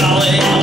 solid.